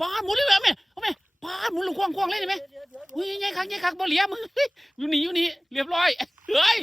ปาดหมุนเลยแม่เอาแม่ปาดหมุนลงควงควงเลยได้ไหมอุ้ยยัยคักยัยคักบ่เหลียมึงเฮ้ยอยู่นี่อยู่นี่เรียบร้อยเฮ้ย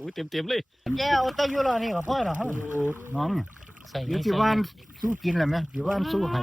อุ้ยเต็มเต็มๆเลยแกเอาแตะอยู่แล้วนี่ก็พอแล้วเฮาน้องใส่อยู่ที่บ้านสู้กินแล้วไหมที่บ้านสู้ให้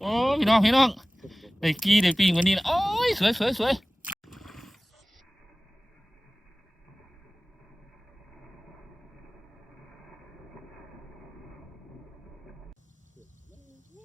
โอ้พี่น้องพี่น้อง ได้กีได้ปิงวันนี้นะโอ้ยสวยสวยสวย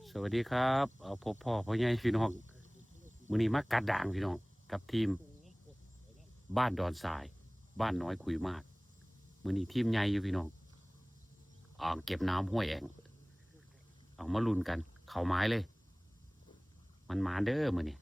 สวัสดีครับเอาพบพ่อพ่อใหญ่พี่น้องมือนี้มากัดด่างพี่น้องกับทีม บ้านดอนทราย บ้านน้อยคุยมากมือนี้ทีมใหญ่อยู่พี่น้องอ่างเก็บน้ำห้วยแองเอามาลุนกัน เข่าไม้เลย มันมาเด้อมือนี่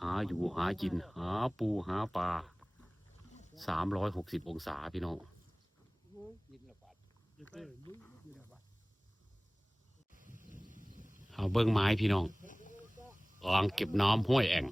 หาอยู่หากิน หาปูหาปลาสามร้อยหกสิบองศาพี่น้องเอาเบิ้งไม้พี่น้องลองเก็บน้ำห้วยแอง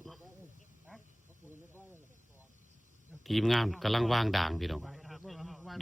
ทีมงานกำลังว่างด่างพี่น้อง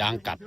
ด่างกัด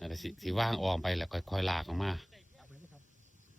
นั่นสิสิว่างออมไปแล้วค่อยๆลากออกมา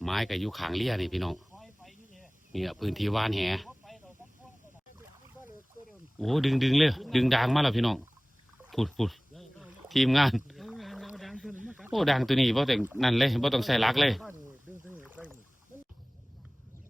ไม้กับยูขางเลี่ยนี่พี่น้อง เนี่ยพื้นที่ว่านแหโอ้ดึงดึงเลย ดึงด่างมาแล้วพี่น้องพูดพูดทีมงาน โอ้ด่างตัวนี้บ่แต่งนั่นเลยบ่ต้องใส่ลักเลย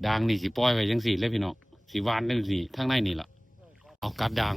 ด่างนี่สิปล่อยไว้ยังสี่เลยพี่น้องสิวานนี่สิทั้งในนี่ล่ะ เอากัดด่าง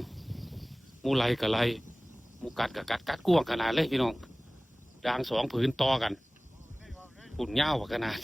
มูไหลกับไหลมูกัดกับกัดกัดก้วงขนาดเลยพี่น้องด่างสองผืนต่อกันหุ่นยาวกว่าขนาด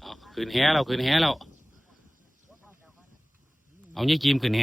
เอาขืนแหเราขืนแหเรา เอาเนี่ยจีมขืนแห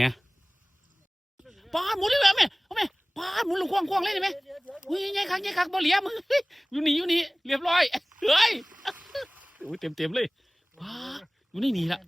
ปาดหมุนเลยแม่เอาแม่ปาดหมุนลงควงควงเลยได้ไหมอุ้ยยัยคักยัยคักบ่เหลียมึงยอยู่นี่อยู่นี่เรียบร้อยเฮ้ยอุ้ยเต็มเต็มเลยปาดอยู่นี่นี่ละ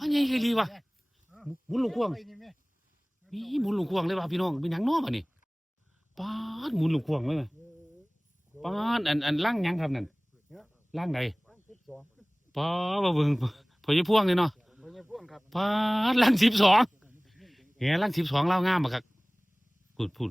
อันยัยคือดีวะหมุนลงควงนี่หมุนลงควงเลยว่ะพี่น้องเป็นยังน้อมอะนี่ปาดหมุนลงควงเลยปาดอันอันล่างยังครับนั่นล่างใดป้าบ่เบิ่งพอจะพ่วงเลยเนาะ ป้าดลังสิบสองเฮ้ลังสิบสองเล่างามบักคักพูดพูด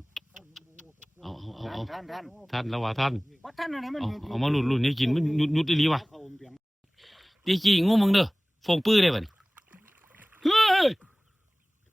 เอาเอาเอาเอาท่านท่านท่านแล้วว่าท่านว่าท่านอะไรมันเอาเอามาหลุดหลุดนี่กินมันหยุดหยุดอีหลีวะตีกี้งูมึงเด้อฟงปื้อได้ป่ะนี่เฮ้ย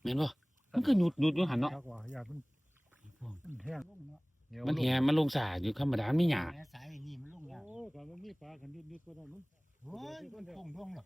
แม่นบ่มันก็หยุดหยุดอยู่หันเนาะอย่าเพิ่งแห้งมันแหมันลงสาอยู่ธรรมดาไม่หยาสายนี่มันลงยากโอ้แต่มันมีปลากันนิดๆก็ได้มั้งโอ้ยมันพุ่งลงหรอ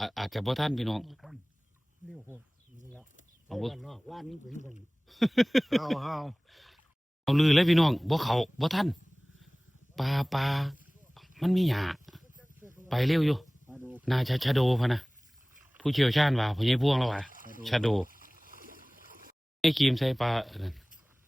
อาอาจจะบ่ท่านพี่น้อง เลี้ยวโหดเอาเว้ยว่านถึงกันเฮาเฮาเอาลือเลยพี่น้องบ่เขาบ่ท่านปลาปลามันมีหยาไปเร็วอยู่น่าจะชะโดพะนะผู้เชี่ยวชาญว่าผู้ใหญ่พวงแล้วว่าชะโดไอ้กีมใส่ปลานั่น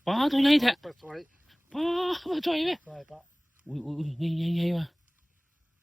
ปลาตัวใหญ่แท้ปลาสวยปลาปลาจ่อยไหมสวยปลาอุ้ยอุ้ยอุ้ยใหญ่ใหญ่ใหญ่ว่ะ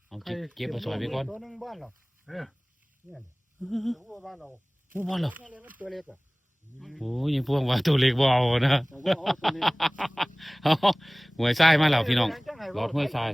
เอาเก็บเก็บปลาจ่อยไปก่อนตัวนึงบ้านเราเออ เนี่ยตัวบ้านเราโอ้บอลเหรอเนี่ยมันตัวเล็กอะโอ้ยยังพวงว่าตัวเล็กบเอานะแต่ว่าเอาตัวนี้เอาหวยไส้มาแล้วพี่น้องหลอดห้วยทราย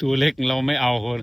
ตัวเล็กเราไม่เอาคน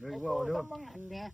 เลยว่าเดี๋ยว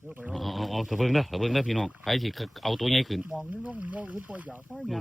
เดี๋ยวไปเอาเอาเอาเอาเถอะเบิ่งเด้อเถอะเบิ่งเด้อพี่น้องใครสิเอาตัวใหญ่ขึ้นมองนี่ต้องมองขึ้นไปยาวไปหยา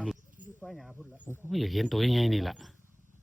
ไปหยาพุ่นละโอ้ยอยากเห็นตัวใหญ่ๆนี่ล่ะ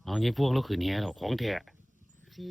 เอาใหญ่พวงแล้วขึ้นแหแล้วของแท้ซี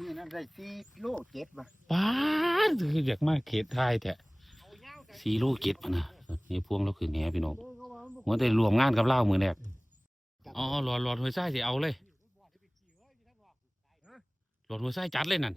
นี่นั่นได้ซีโลเจ็ดป่ะป้าดคืออยากมาเขตไทยแท้สีโลเก็ดพะนะใหญ่พวงแล้วขึ้นแหพี่น้องหัวแต่รวมงานกับเล่าวมือแรกอ๋อหลอดหลอดหัวไส้สิเอาเลยหลอดหัวไส้จัดเลยนั่น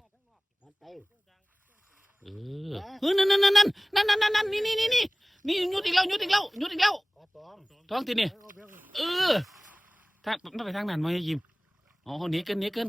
เออเออนั่นนั่นนั่นนั่นนั่นนั่นนั่นนั่นนี่นี่นี่นี่นี่หยุดอีกแล้วหยุดอีกแล้วหยุดอีกแล้วท้องตีนี่เออทางมันไปทางนั้นมาให้ยิมอ๋อหนีกันหนีกัน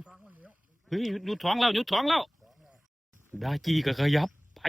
เฮ้ยหยุดหยุดท้องแล้วหยุดท้องแล้วดาจีก็ขยับไป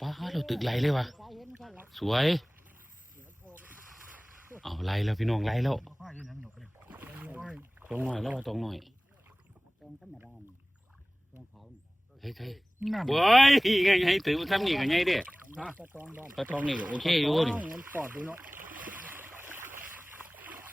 ป้าเราตึกไหลเลยว่ะสวย เอาไหลแล้วพี่น้องไหลแล้วตรงหน่อยแล้วว่าตรงหน่อยเฮ้ยเฮ้ยนั่นเว้ยไงไงถือว่าทำนี่กันไงเด้ตองบ้านปลาทองนี่ก็โอเคอยู่นี่มันปอดดูเนาะ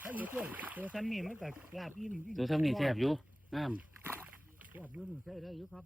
ถ้าอยู่ช่วยตัวฉันนี่มันก็ลาบอิ่มตัวทำนี่แซ่บอยู่ งามลาบอิ่มใช้ได้อยู่ครับ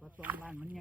ปลาตองบ้านมันไง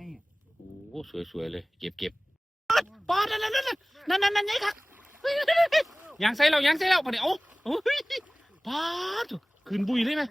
โอ้สวยๆเลย เก็บเก็บปอดนั่นนั่นนั่นนั่นนั่นนั่นไงครับเฮ้ยเฮ้ยเฮ้ยยางใส่เรายางใส่เราปะเนี่ยโอ้โอ้ยปอดขึ้นบุยเลยไหม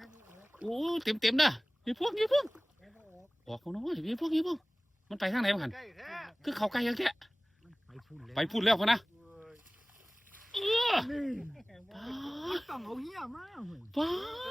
โอ้เต็มเต็มๆนะยี่พวกยี่พวกออกของน้อยยี่พวกยี่พวกมันไปทางไหนบ้างหันใกล้แท้คือเขาไกลยังแค่ไปพูดเลยไปพูดแล้วพอนะเออนี่ปอด ต้องเอาเหี้ยมาเว้ยปอ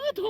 ดตัว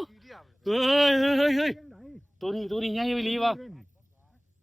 เฮ้ยเฮ้ยเฮ้ยเฮ้ยจังไดตัวนี้ตัวนี้ใหญ่ไปรีวะ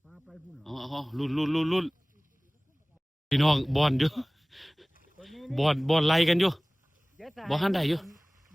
ปลาไปพูดเหรอ๋อออ๋อรุ่นรุ่นรุ่นรุ่นพี่น้องบอลอยู่บอลบอลไล่กันอยู่เดี๋ยวตายบ่ทันได้อยู่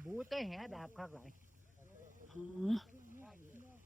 บูแต่แหดาบคักหลาย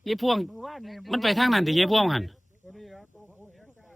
ยี่พวงเมื่อวานนี่มันไปทางนั้นที่ยี่พวงหันตัวนี้ครับตัวผู้เห็นกัน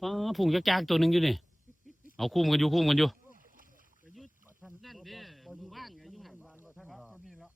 ป้าพุงจักจากๆตัวหนึ่งอยู่นี่ เอาคุ้มกันอยู่คุ้มกันอยู่ ท่านนั่นเด้อหมู่บ้านไงอยู่ห่างบ้านบ่ท่านหรอกตัวนี้ละ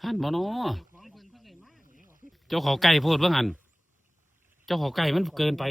ท่านบ่นอเจ้าเขาไก่โพดว่าหัน เจ้าเขาไก่มันเกินไป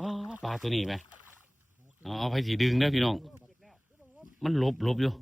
อ๋อปลาตัวนี้ไหมเอาไปสีดึงเด้พี่น้อง มันลบลบอยู่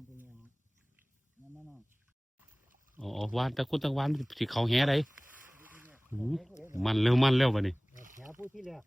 อ๋อวานตะคุนตะวานสิเขาแห่ได้มันเร็วมันเร็วบัดนี้แถวผู้ที่แล้ว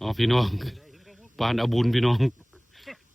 อ๋อพี่น้องปานอาบุญพี่น้อง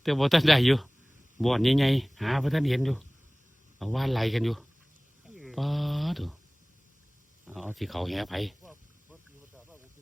แต่บ่ทันได้อยู่ บ่อนใหญ่ๆหาบ่ทันเห็นอยู่ เอาว่านไล่กันอยู่ป้าดดูเอาเอาสิเขาแห่ไผ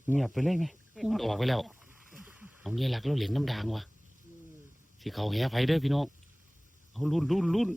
เงียบไปเลยไหมมันออกไปแล้วเอาเงี้ยหลักแล้วเหรียญน้ำด่างว่ะสิเขาแห่ไผเด้อพี่น้องเอารุ่นรุ่นรุ่น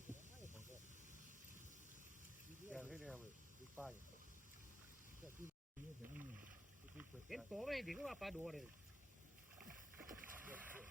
เห็นตัวไหมถึงว่าปลาโดเลย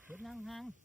เห็นห่าง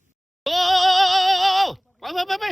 โอ้ ไปไปไปไป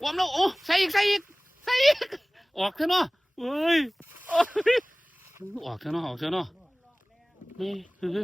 ควมแล้วโอ้ใส่อีกใส่อีกใส่อีกออกเถอะเนาะเฮ้ยออกเถอะเนาะออกเถอะเนาะนี่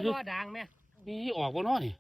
ด่าดังไหมนี่ออกบ่เนาะนี่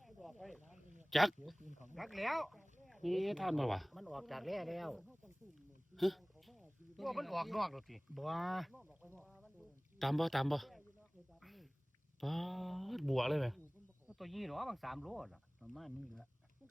จักรักแล้วนี่ท่านบ่วะมันออกจากแร่แล้วฮะว่ามันออกนอกแล้วสิบ่ตามบ่ตามบ่ปาดบัวเลยไหมตัวยี่หรอบางสามโลน่ะประมาณนี้ละ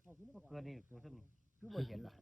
บ่เกินนี่ตัวเท่านี้คือบ่เห็นล่ะ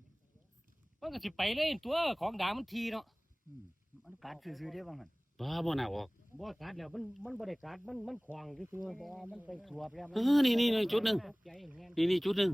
มันก็สิไปเลยตัวของด่างมันทีเนาะอืมมันกัดซื่อๆได้บ้างหั่นบ้าบ่น่าออกบ่กัดแล้วมันมันบ่ได้กัดมันมันขวางคือๆบ่มันไปสวบแล้วเออนี่นี่นี่จุดหนึ่งตกใจแฮงนี่นี่จุดหนึ่ง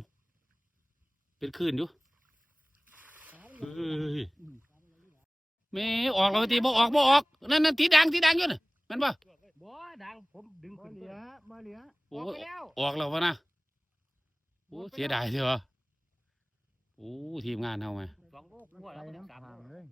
เป็นคลื่นอยู่เฮ้ยแม่ออกแล้วตีบ่ออกบ่ออกนั่นนั่นตีดังตีดังอยู่น่ะแมันบ่บ่ด่างผมดึงมาขึ้นเหลือมาเหลือโอ้ออกไปแล้วออกแล้ววะนะโอ้เสียดายเถอะโอ้ทีมงานเฮาไหมสองโลกมันว่าไปแล้วมันน้ำสามทางโลเลย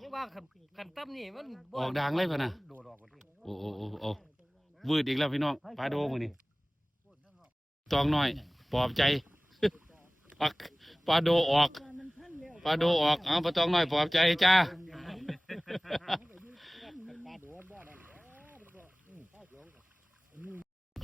นี่ว่าคันคันตั้มนี่มันบ่ออกดังเลยพะนะโดดออกหมดเลยโอ้โอ้โอ้โอ้วืดอีกแล้วพี่น้องปลาโดมือนี่ตองน้อยปลอบใจปักปลาโดออกปลาโดออกเอาปลาตองน้อยปลอบใจจ้า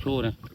ชูนะป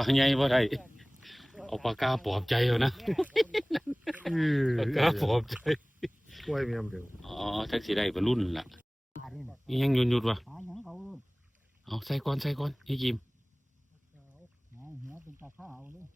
ลาใหญ่บ่ได้เอาปากกาปลอบใจเอานะปากกาปลอบใจกล้วยเมียมเดียวอ๋อแท็กซี่ได้บรรลุนล่ะนี่ยังหยุดหยุดวะหาหยังเขาเอาใส่ก่อนใส่ก่อนนี่กิมหาหัวเป็นตาข้าวเลย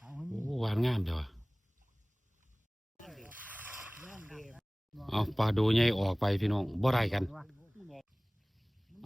เอาให้โอ้มีหวานงามเดี๋ยวอะเอาปลาโดใหญ่ออกไปพี่น้องบ่ได้กัน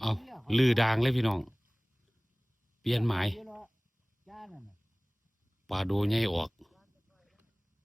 เอาลือดางเลยพี่น้อง เปลี่ยนหมายจ้ปลาโดใหญ่ออก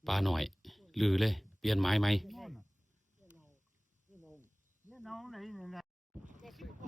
ปลาหน่อย ลือเลย เปลี่ยนหมายไหม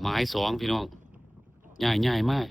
ไหมายสองพี่น้องใหญ่ใหญ่มาก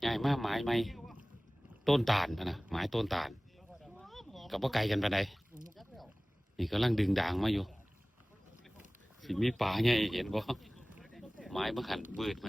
ใหญ่มากหมายไหมต้นตาลนะหมายต้นตาลกับว่าไกลกันไปไหนนี่กำลังดึงด่างมาอยู่ สิมีป่าใหญ่เห็นบ่ ไม้บังหันบืดไหม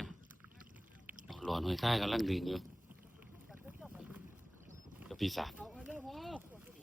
หลอนหอยท้ายกำลังดึงอยู่กับปีศาจ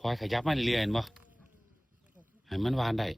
คอยขยับมาเรื่อยๆเห็นบ่ให้มันวานได้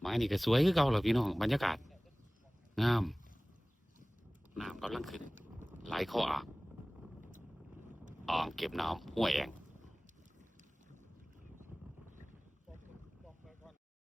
ไม้นี่ก็สวยคือเก่าหรอพี่น้องบรรยากาศงามน้ำกำลังขึ้นไหลเข้าอ่างอ่างเก็บน้ำห้วยแอง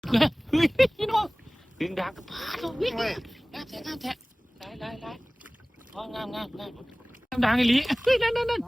เฮ้ย ดึงดังก็พาดวิ่งงามแท้งามแท้ไล่ไล่ไล่อ๋องามงามงามดังอีหลีเฮ้ยนั่นนั่นนั่น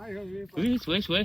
เฮ้ยสวยสวย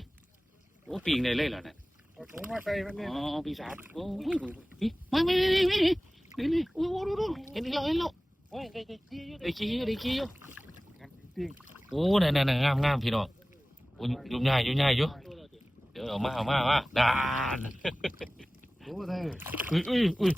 โอ้ปิงได้เลยเหรอเนี่ยเอาถุงมาใส่มันนี่อ๋อปีศาจโอ้ยนี่ไม่ไม่ไม่ไม่นี่นี่โอ้โหดูดูเห็นอีกแล้วเห็นแล้วโอ้ยได้ได้จี้อยู่ได้ขี้อยู่ได้ขี้อยู่โอ้นั่นนั่นงามงามพี่น้องยุ่งง่ายยุ่งง่ายอยู่เดี๋ยวเอามาเอามาเอามาดานโอ้ยอุ้ยอุ้ย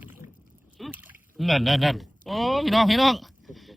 นั่นนั่นนั่นโอ้พี่น้องพี่น้อง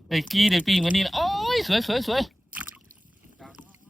ได้กี้ได้ปีงวันนี้นะโอ้ยสวยสวยสวย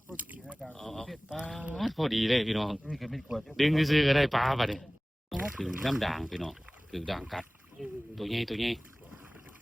พอดีนะจ๊ะอ๋อปลาพอดีเลยพี่น้องนี่ก็ไม่กวดดึงซื้อๆก็ได้ปลาปะเนี่ยถึงน้ำด่างพี่น้องถึงด่างกัด ตัวใหญ่ตัวใหญ่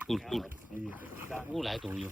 ปุดปุดโอ้หลายตัวอยู่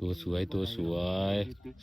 ตัวสวยตัวสวย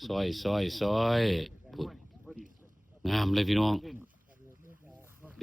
ซอยซอยซอยปุดงามเลยพี่น้อง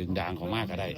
ดึงด่างเของมากก็ได้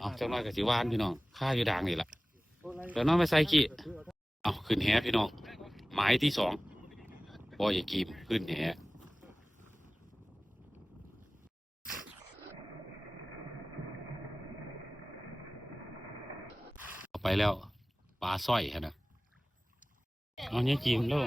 เอาจังน้อยกับสิหวานพี่น้องข้าอยู่ด่างนี่แหละแล้วน้องไปใส่กี่เอาขึ้นแหพี่น้องหมายที่สองปอยากีมขึ้นแหเอาไปแล้วปลาสร้อยฮะนะเอาเนี่ยกีมแล้ว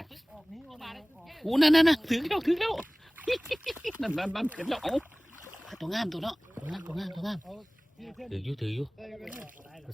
อู้นั่นนั่นนั่นถือแล้วถือแล้วนั่นนั่นนั่นเห็นแล้วเอาตัวงามตัวเนาะ ตัวงามตัวงามตัวงามถืออยู่ถืออยู่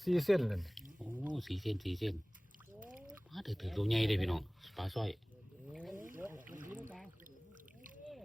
สี่เส้นเลยโอ้สีเส้นสีเส้นมาถือถือตัวใหญ่เลยพี่น้องปลาสร้อย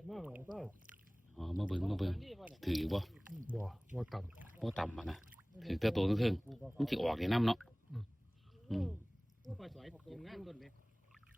มาของก็อ๋อมาเบิ่งมาเบิ่งถืออยู่บ่บ่บ่ต่โอ้ต่ำอะนะถือแต่ตัวเทิงๆมันสิออกในน้ำเนาะอืม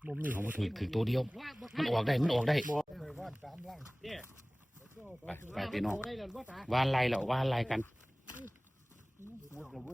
ำบ่มีเอามาถือถือตัวเดียว มันออกได้มันออกได้ ไปไปพี่น้องวานไล่แล้ววานไล่กัน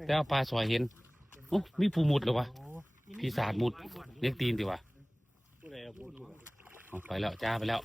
แต่ว่าปลาสอยเห็นโอ้มีผู้มุดเหรอวะพี่สาดมุดเลี้ยงตีนดีวะเอาไปแล้วจ้าไปแล้ว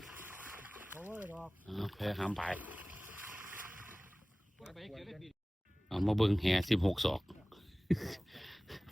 โอ้ยดอกเอาไปหามไปเอามาเบิ่งแห่สิบหกศอก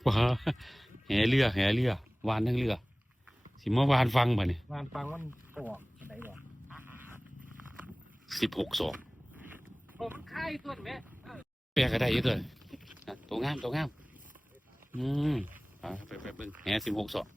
ว้าแห่เรือแห่เรือวานทั้งเรือ สิมาวานฟังบ่เนี่ย วานฟังมันออกไหนดอก สิบหกศอกผมไข่ต้นแม่แปลก็ได้เยอะเลยนะตัวงามตัวงาม อืมเอาไปไปเบิ่งแห่สิบหกศอก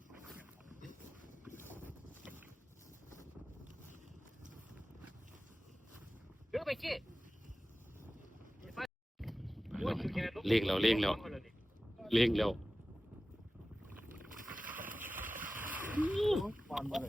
เดี๋ยวไปขี้เลี้ยงแล้วเลี้ยงแล้วเลี้ยงแล้ว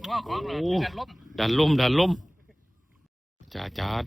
ง้อของเลยกันล้มดันลมดันลม จ้าจ้าด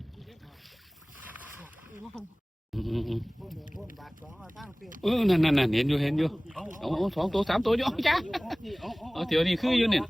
อืมอืมอืมเออนั่นนั่นนั่นเห็นอยู่เห็นอยู่เอาเอาสองตัวสามตัวอยู่เอาจ้าเอาเดี๋ยวนี้คืออยู่เนี่ย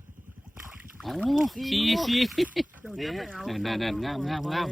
โอ้สี่สี่นั่นนั่นนั่นงามงามงาม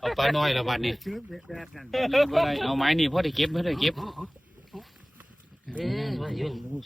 เอาปลาน้อยละวันนี้ชื่อแบบนั้นบ่ได้เอาไม้นี่พอได้เก็บพอได้เก็บ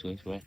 สวยสวย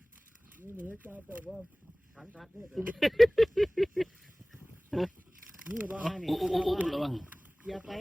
นี่เหนือจ้าแต่ว่าขันขัดนี่นี่บ้านี่โอ้โอ้โอ้โอ้ระวังอย่าไป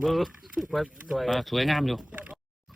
เบอร์มาตัวปลาสวยงามอยู่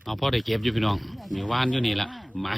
เอาพอได้เก็บอยู่พี่น้อง มีว่านอยู่นี่ละไม้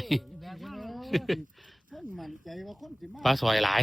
คนมั่นใจว่าคนสิมาปลาสวยหลาย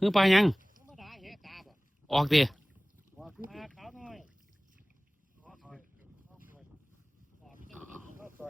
คือปลายัง ออกดิ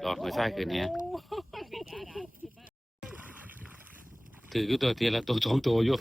ดอกหัวไส้คืนนี้ ถืออยู่ตัวเทียละตัวสองตัวอยู่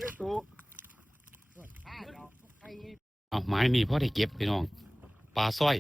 เอาไม้นี่พ่อได้เก็บพี่น้องปลาสร้อย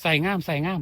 ใส่งามใส่งาม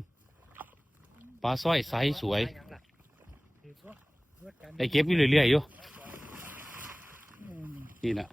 ปลาสร้อยไซส์สวย ได้เก็บอยู่เรื่อยๆอยู่นี่นะ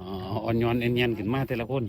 อ๋ออ่อนยอนเอ็นเย็นขึ้นมาแต่ละคน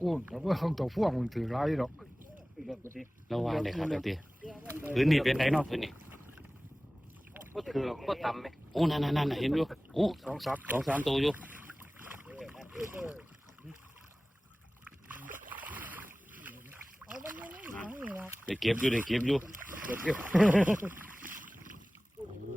อู้แต่ว่าของตัวพ่วงมันถือไรดอกระวังเลยครับเดี๋ยวตีพื้นนี่เป็นไดเนอกพื้นนี่ ก็คือก็ต่ำไหมโอ้นั่นนั่นนั่นเห็นอยู่โอ้สองสับสองสามตัวอยู่ได้เก็บอยู่ได้เก็บอยู่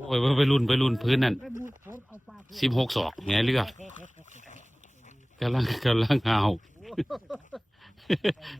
โอ้ยไปรุ่นไปรุ่นพื้นนั่นสิบหกศอกแง่เรือกำลังกำลังเอา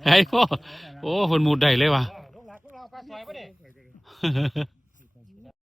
ไอ้พ่อโอ้คนมุดได้เลยว่ะ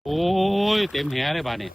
โอ้ยเต็มแหเลยบ้านนี่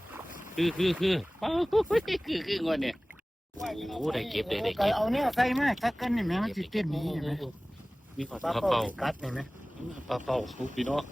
คือคือคือป้าคือคืองอนเนี่ยโอ้ได้เก็บได้ได้ไก่เก็บเอาเนี่ยใส่ไหมถ้ากันนี่แม่มันสิเต้นหนี้ไหมมีขอปลาทับเป่าเป่ากัดนี่ไหมปลาเป่าสุกพี่น้อง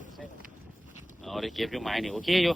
เอาได้เก็บอยู่ไม้นี่โอเคอยู่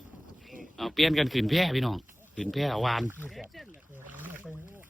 เอาเปลี่ยนกันขึ้นแพร่พี่น้องขึ้นแพร่วาน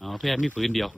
เอาแพร่มีปืนเดียว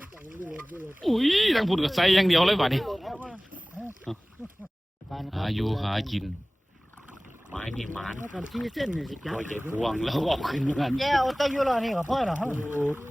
อุ้ยทางพุ่นก็ใส่อย่างเดียวเลยบัดนี้หาอยู่หากินไม้นี่หมานกันที่เส้นนี่สิจ้าโอ้ยใหญ่พวงแล้วก็เอาขึ้นเหมือนกันแก้วตะยุรอนี่ก็พ่อเหรอ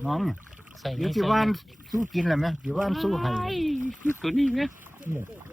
น้องใส่เดี๋ยวสิว่านสู้กินแล้วไหมสิว่านสู้ให้ตัวนี้ไง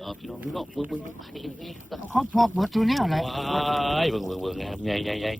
เอาพี่น้องพี่น้องเบิ่งเบิ่งมาดิแม่เขาพอกเบิดตัวแนวไหนว้ายเบิ่งเบิ่งเบิ่งครับใหญ่ใหญ่ใหญ่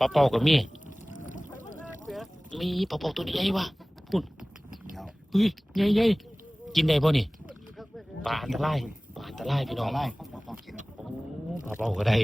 ปลาเป่าก็มี มีปลาเป่าตัวนี้ใหญ่วะพุ่นเฮ้ยใหญ่ใหญ่กินได้ป่ะนี่ปลาอันตรายปลาอันตรายพี่น้อง อะไรโอ้ปลาเป่าก็ได้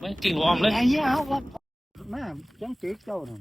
ไม่กินอ้อมเลยไอ้เหี้ยเอาว่ามาจังตึกเจ้าน่ะ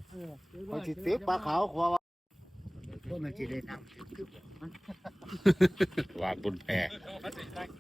เขาสิตึกปลาขาวขวาว่าพวกมันสิได้นำหวานบนแพ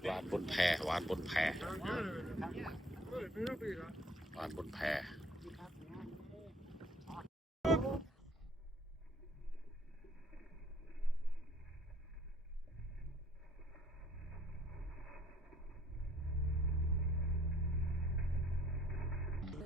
หวานบนแพหวานบนแพหวานบนแพ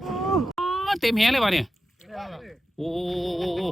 อ๋อ เต็มแหเลยวะเนี่ยโอ้โอ้โอ้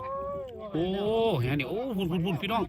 โอ้โอ้แหนี่โอ้พุ่นพุ่นพุ่นพี่น้อง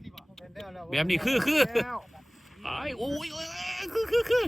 แบบนี้คือคือไอ้โอ้ยโอ้ยคือคือคือ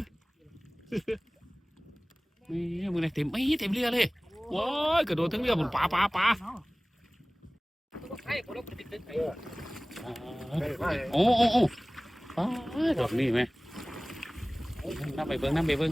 นี่มึงเนี่ยเต็มไม่เต็มเรือเลยว้ายกระโดดทั้งเรือหมดป่าป่าป่าโอ้โอ้โอ้ป้าดอกนี่ไหมน้ำไปเบิ้งน้ำไปเบิ้ง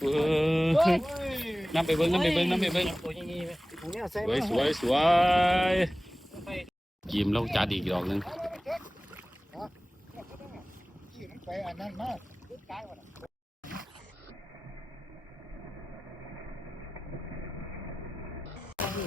เออน้ำไปเบิ้งน้ำไปเบิ้งน้ำไปเบิ้งสวยสวยสวยยิ้มแล้วจัดอีกดอกหนึ่งไปอันนั้นมา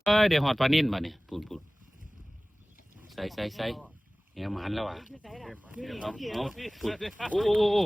เอ้ยเดี๋ยวหอดปลานิ่นมาเนี่ยพูนพูนใส่ใส่ใส่เหี่ยหมันแล้วอะเอาเอาพูนโอ้โอ้โอ้โอ้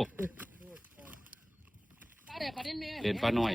เล่นปลาหน่อย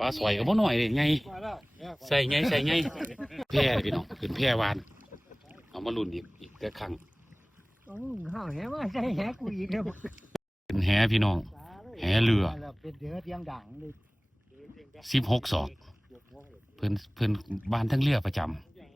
ปลาสวยก็บ่หน่อยเลยไงใส่ไงใส่ไงแพร่เลยพี่น้องขึ้นแพร่วาน เอามาลุ่นอีกอีกแต่ครั้งข้าวแหมาใช่แหกูอีกแล้วเป็นแหพี่น้อง แหเรือเป็นเดือดยังดังเลยสิบหกศอก เพิ่นเพิ่นบ้านทั้งเรือประจ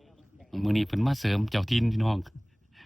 ำมื้อนี้เพิ่นมาเสริมเจ้าทินพี่น้อง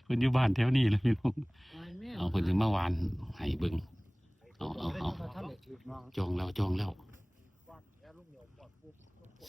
เพิ่นอยู่บ้านแถวนี้เลยพี่น้องเอาเพิ่นถึงมาวานให้เบิ่ง เอาเอาเอาจองแล้วจองแล้ว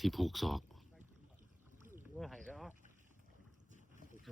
สิบหกศอกส่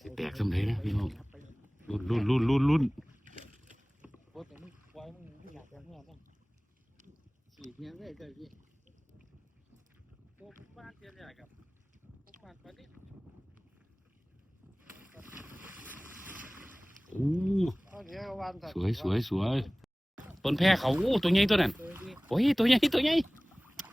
สิแตกสำเร็จนะพี่น้องรุ่นรุ่นรุ่นรุ่นรุ่นสี่เพียงได้เจ้าที่ โอ้เขาเสียเขาวานใส่สวยสวยสวยต้นแพรเขาโอ้ตัวใหญ่ตัวนั้นโอ้ยตัวใหญ่ตัวใหญ่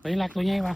ไปลักตัวใหญ่วะ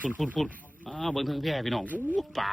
พุ่นพุ่นพุ่นอ้าวเบิ่งเทิงแพรพี่น้องโอ้ป่า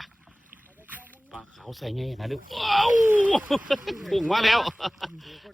ปลาขาวใส่ไงนะดูว้าวพุ่งมาแล้ว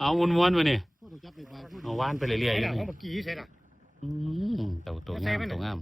เอามวนมวนๆมาเนี่ยพูดจับไปบ่ายพูดเอาว่านไปเรื่อยๆอย่างนี้เมื่อกี้ใช่หรออืมตัวตัวงามตัวงาม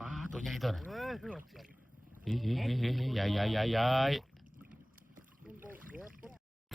ปลาตัวใหญ่ตัวน่ะเฮ้ยคือเฮ้ยเฮ้ยเฮ้ยเฮ้ยใหญ่ใหญ่ใหญ่ใหญ่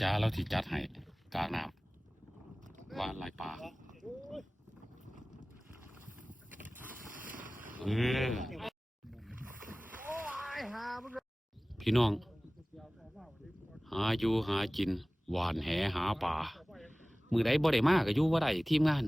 จ้าเราที่จัดให้กลางน้ำว่านลายปลาเออพี่น้อง หาอยู่หากินหวานแหหาป่ามือใดบ่ได้มากก็อยู่บ่ได้ทีมงาน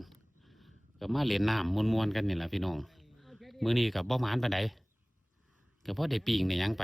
ก็มาเล่นน้ำมวนๆกันนี่แหละพี่น้อง มือนี้กับบ่หมานปานใดก็เพราะได้ปีงในยังไป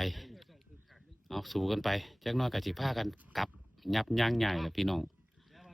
เอาสู่กันไปจักน้อยกับสีผ้ากันกลับยับยั้งใหญ่เลยพี่น้อง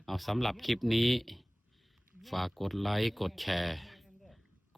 เอาสำหรับคลิปนี้ ฝากกดไลค์กดแชร์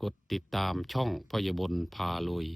กดติดตามช่องพยบนพาลุย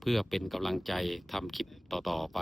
เพื่อเป็นกำลังใจทำคลิปต่อ ๆ ไป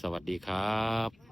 สวัสดีครับ